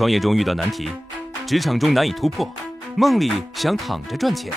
创业中遇到难题，职场中难以突破，梦里想躺着赚钱。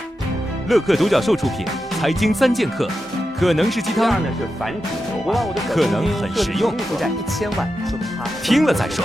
乐客独角兽出品《财经三剑客》，可能是鸡汤，呢是反指可能很实用，负债一千万，说他听了再说。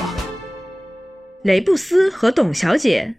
雷布斯和董小姐，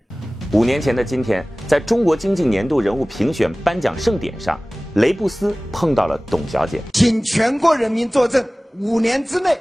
五年前的今天，在中国经济年度人物评选颁奖盛典上，雷布斯碰到了董小姐。请全国人民作证，五年之内，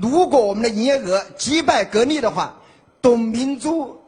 如果我们的营业额击败格力的话，董明珠，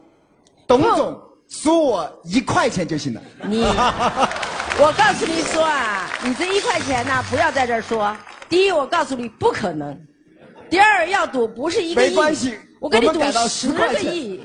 董总输我一块钱就行了。你，我告诉你说啊，你这一块钱呢，不要在这儿说。第一，我告诉你不可能；第二，要赌不是一个亿，没关系我跟你赌十10块钱个亿。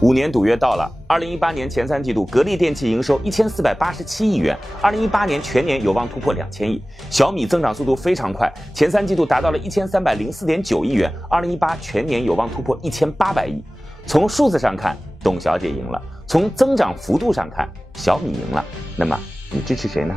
五年赌约到了，二零一八年前三季度，格力电器营收一千四百八十七亿元，二零一八年全年有望突破两千亿。小米增长速度非常快，前三季度达到了一千三百零四点九亿元，二零一八全年有望突破一千八百亿。从数字上看，董小姐赢了；从增长幅度上看，小米赢了。那么你支持谁呢？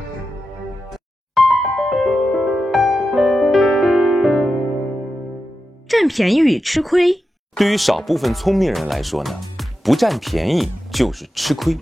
占便宜与吃亏。对于少部分聪明人来说呢，不占便宜就是吃亏；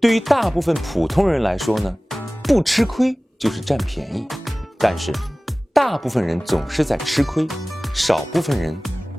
对于大部分普通人来说呢，不吃亏就是占便宜。但是，大部分人总是在吃亏，少部分人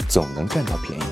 总能占到便宜。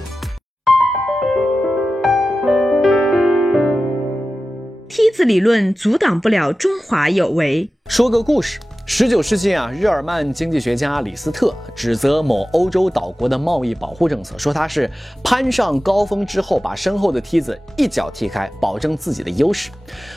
梯子理论阻挡不了中华有为。说个故事。十九世纪啊，日耳曼经济学家李斯特指责某欧洲岛国的贸易保护政策，说他是攀上高峰之后把身后的梯子一脚踢开，保证自己的优势。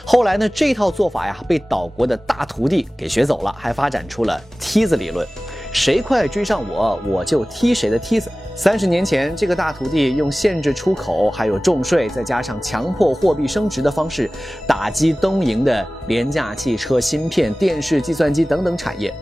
后来呢，这套做法呀被岛国的大徒弟给学走了，还发展出了梯子理论。谁快追上我，我就踢谁的梯子。三十年前，这个大徒弟用限制出口、还有重税，再加上强迫货币升值的方式，打击东瀛的廉价汽车、芯片、电视、计算机等等产业。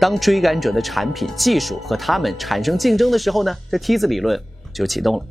当追赶者的产品、技术和他们产生竞争的时候呢，这梯子理论就启动了。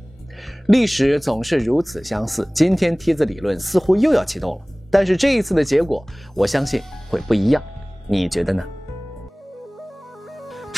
历史总是如此相似，今天梯子理论似乎又要启动了，但是这一次的结果，我相信会不一样。你觉得呢？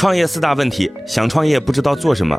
创业四大问题：想创业不知道做什么，